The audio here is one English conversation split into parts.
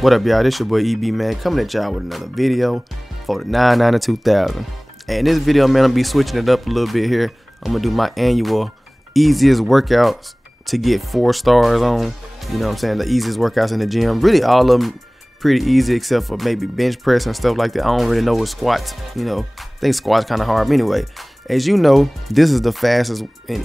What up, y'all? This your boy EB Man coming at y'all with another video for the 99 2000. And this video, man, I'm be switching it up a little bit here. I'm gonna do my annual easiest workouts to get four stars on. You know what I'm saying? The easiest workouts in the gym. Really, all of them pretty easy except for maybe bench press and stuff like that. I don't really know what squats. You know, I think squats kind of hard. But anyway, as you know, this is the fastest and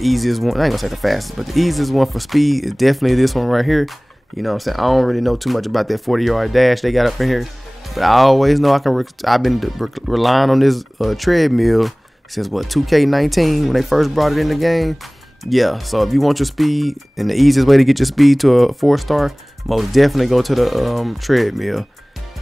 easiest one. I ain't gonna say the fastest, but the easiest one for speed is definitely this one right here. You know what I'm saying? I don't really know too much about that 40 yard dash they got up in here, but I always know I can. I've been re relying on this uh, treadmill since what 2K19 when they first brought it in the game. Yeah, so if you want your speed and the easiest way to get your speed to a four star, most definitely go to the um, treadmill.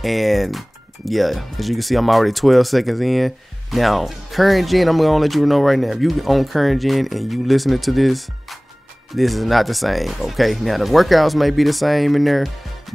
And yeah, as you can see, I'm already 12 seconds in. Now, current gen, I'm gonna let you know right now. If you own current gen and you listening to this, this is not the same. Okay, now the workouts may be the same in there,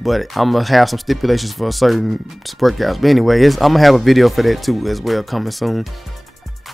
but I'm gonna have some stipulations for certain workouts. But anyway, I'm gonna have a video for that too as well coming soon.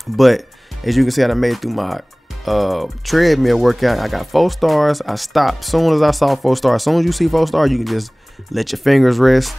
But as you can see, I made through my uh, treadmill workout. I got four stars. I stopped soon as I saw four stars. As soon as you see four stars, you can just let your fingers rest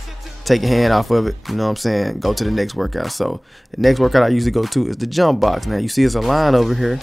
take your hand off of it. You know what I'm saying? Go to the next workout. So the next workout I usually go to is the jump box. Now you see it's a line over here,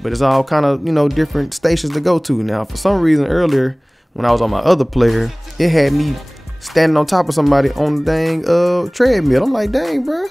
but it's all kind of, you know, different stations to go to. Now for some reason earlier when I was on my other player, it had me standing on top of somebody on the dang uh treadmill. I'm like, dang, bro.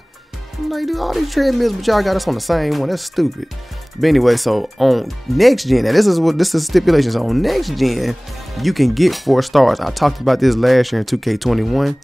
I'm like, dude, all these treadmills, but y'all got us on the same one. That's stupid. But anyway, so on next gen, now this is what this is stipulations. So on next gen, you can get four stars. I talked about this last year in 2K21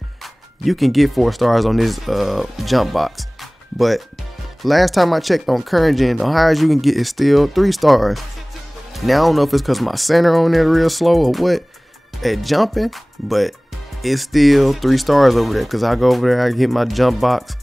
you can get four stars on this uh, jump box. But last time I checked on current gen, the highest you can get is still three stars. Now I don't know if it's because my center on there real slow or what at jumping, but it's still three stars over there because I go over there, I hit my jump box,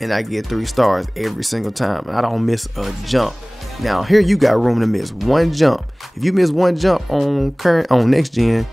and I get three stars every single time. And I don't miss a jump. Now here you got room to miss one jump. If you miss one jump on current on next gen,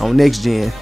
on next gen,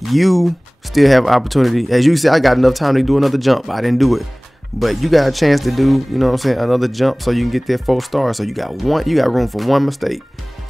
you still have opportunity. As you said, I got enough time to do another jump. I didn't do it. But you got a chance to do, you know what I'm saying, another jump so you can get that four star. So you got one, you got room for one mistake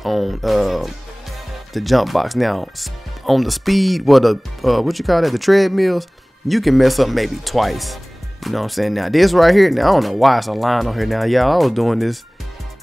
on uh, the jump box. Now, on the speed, what the uh, what you call that, the treadmills, you can mess up maybe twice. You know what I'm saying? Now this right here, now I don't know why it's a line on here. Now, y'all, I was doing this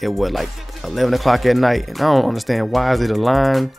at what like 11 o'clock at night, and I don't understand why is it a line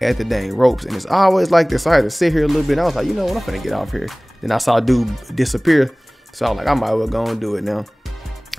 at the dang ropes. And it's always like this. So I had to sit here a little bit. And I was like, you know what? I'm gonna get off here. Then I saw dude disappear. So I was like, I might as well go and do it now.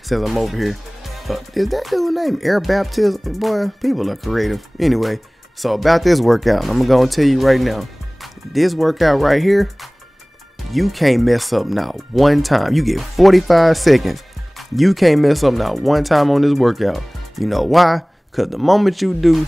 Since I'm over here. But is that dude named Air Baptism? Boy, people are creative. Anyway, so about this workout, I'm gonna tell you right now. This workout right here, you can't mess up now one time. You get 45 seconds. You can't mess up now one time on this workout. You know why? Because the moment you do,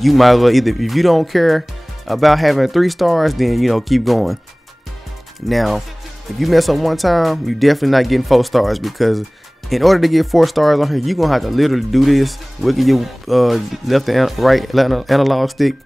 you might as well either if you don't care about having three stars, then you know keep going. Now, if you mess up one time, you're definitely not getting four stars because in order to get four stars on here, you're gonna have to literally do this, wiggle your uh, left and right analog stick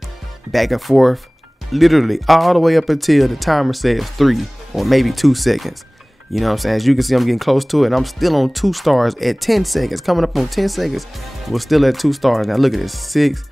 back and forth, literally all the way up until the timer says three or maybe two seconds. You know what I'm saying? As you can see, I'm getting close to it. I'm still on two stars at 10 seconds. Coming up on 10 seconds, we're still at two stars. Now look at this. Six,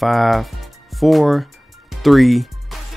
five, four, three,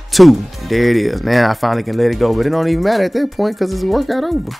two. There it is. Now I finally can let it go, but it don't even matter at that point because it's workout over.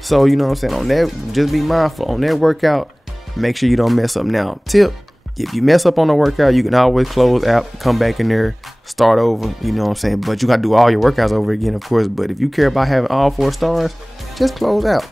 So you know what I'm saying? On that, just be mindful. On that workout, make sure you don't mess up. Now, tip, if you mess up on a workout, you can always close out, come back in there, start over. You know what I'm saying? But you got to do all your workouts over again, of course. But if you care about having all four stars, just close out.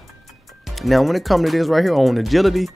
Now, when it comes to this right here on agility,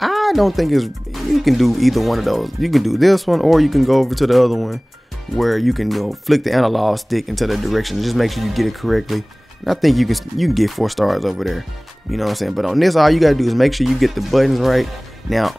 I don't think it's you can do either one of those. You can do this one or you can go over to the other one where you can you know flick the analog stick into the direction. Just make sure you get it correctly. And I think you can you can get four stars over there. You know what I'm saying? But on this, all you gotta do is make sure you get the buttons right. Now,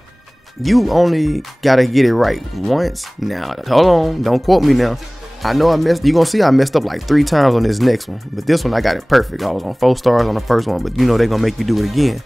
you only gotta get it right once. Now, hold on, don't quote me now. I know I messed. You gonna see I messed up like three times on this next one, but this one I got it perfect. I was on four stars on the first one, but you know they're gonna make you do it again.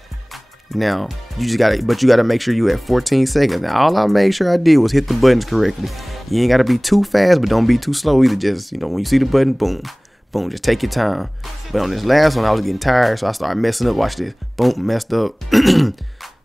Now you just gotta, but you gotta make sure you at 14 seconds. Now all I made sure I did was hit the buttons correctly. You ain't gotta be too fast, but don't be too slow either. Just you know when you see the button, boom, boom. Just take your time. But on this last one, I was getting tired, so I started messing up. Watch this, boom, messed up. you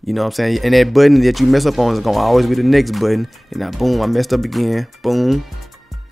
know what I'm saying? And that button that you mess up on is gonna always be the next button. And now boom, I messed up again. Boom,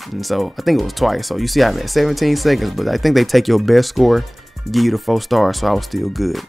And so I think it was twice. So you see I'm at 17 seconds, but I think they take your best score, give you the four stars, so I was still good.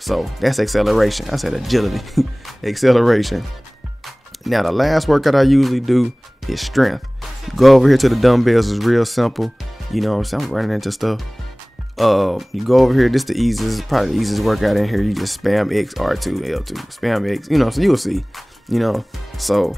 So that's acceleration. I said agility, acceleration. Now the last workout I usually do is strength. go over here to the dumbbells, it's real simple. You know I'm? I'm running into stuff. Uh, you go over here, this the easiest, probably the easiest workout in here. You just spam X, R2, L2, spam X, you know, so you'll see, you know. So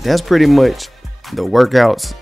that's pretty much the workouts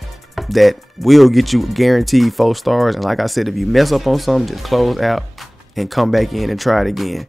that will get you guaranteed four stars. And like I said, if you mess up on something, just close out and come back in and try it again.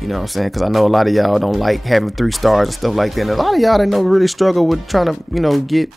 You know what I'm saying? Because I know a lot of y'all don't like having three stars and stuff like that. And a lot of y'all that know really struggle with trying to, you know, get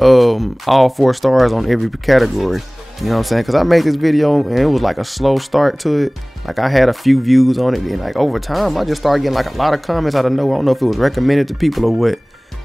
um all four stars on every category. You know what I'm saying? Because I made this video and it was like a slow start to it. Like I had a few views on it, and like over time, I just started getting like a lot of comments out of nowhere. I don't know if it was recommended to people or what,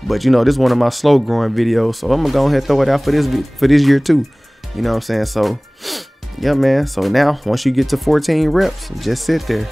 but you know, this is one of my slow growing videos, so I'm gonna go ahead and throw it out for this for this year too. You know what I'm saying? So, yeah, man. So now, once you get to 14 reps, just sit there.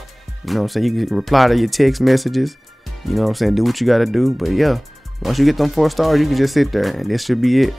You know what I'm saying? You can reply to your text messages. You know what I'm saying? Do what you got to do. But yeah, once you get them four stars, you can just sit there and this should be it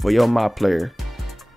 for your my player.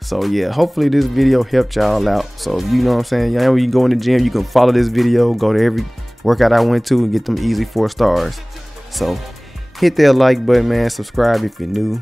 So yeah, hopefully this video helped y'all out. So you know what I'm saying? Yeah, when you go in the gym, you can follow this video, go to every workout I went to and get them easy four stars. So hit that like button, man. Subscribe if you're new.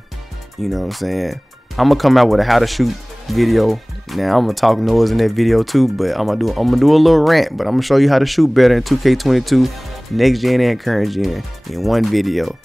You know what I'm saying? I'm gonna come out with a how to shoot video now I'm gonna talk noise in that video too, but I'm gonna do I'm gonna do a little rant, but I'm gonna show you how to shoot better in 2K22, next gen and current gen in one video.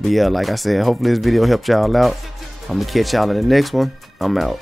But yeah, like I said, hopefully this video helped y'all out. I'm gonna catch y'all in the next one. I'm out.